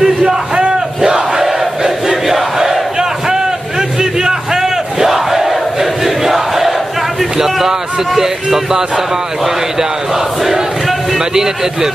رجلي يا حيف. يا حيف يا حيف. يا حيف يا حيف. يا حيف يا حيف. 13 6 13 7 2011 مدينة إدلب.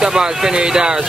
7 2011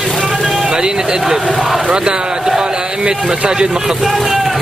مدينة إدلب. ردا على اعتقال أئمة مساجد مقطع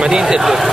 مدينة إدلب.